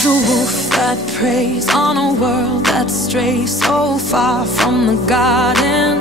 There's a wolf that preys on a world that strays so far from the garden.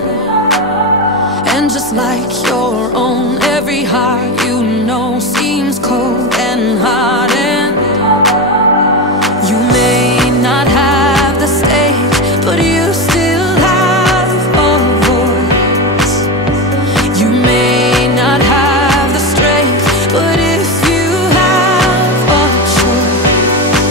And just like your own, every heart you know seems cold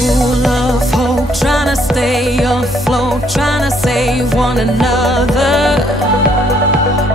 full of hope, trying to stay afloat, trying to save one another.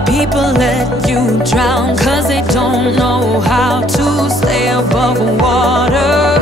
People let you drown, cause they don't know how to stay above water.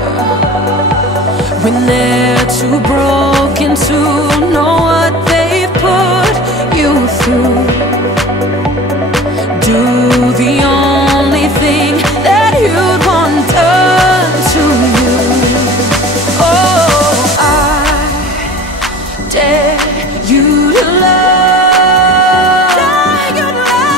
When they're too broken to